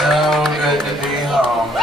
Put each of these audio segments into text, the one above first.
So good to be home.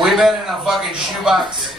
We've been in a fucking shoebox,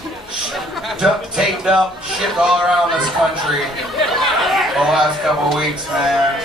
duct taped up, shipped all around this country the last couple weeks, man.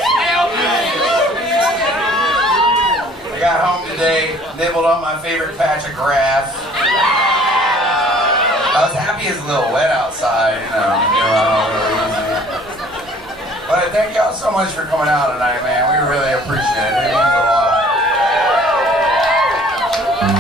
I got home today, nibbled on my favorite patch of grass. I was happy it's a little wet outside, you know. You know. But thank y'all so much for coming out tonight, man. We really appreciate it. It means a lot.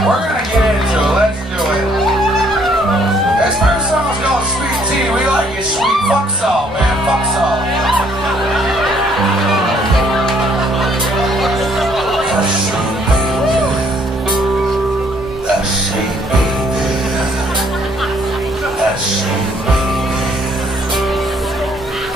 We're gonna get into it. Let's do it. This first song's called Sweet Tea. We like it sweet. Fuck salt, man. Fuck salt. That sweet baby. That sweet baby.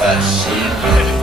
Baixinho.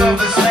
of the